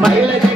买嘞。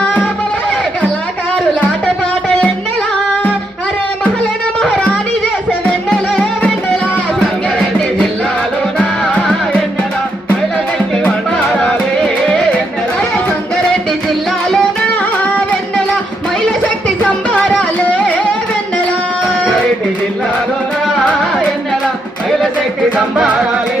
శక్తి సంబారాలే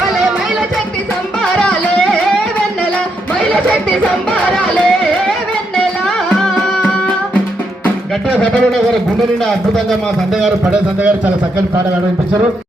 భలే మైల శక్తి సంబారాలే వెన్నెల. మైల శక్తి సంబారాలే గుండె నిండా అద్భుతంగా మా సంతగారు పడే సంతగారు చాలా చక్కని పాట వినిపించారు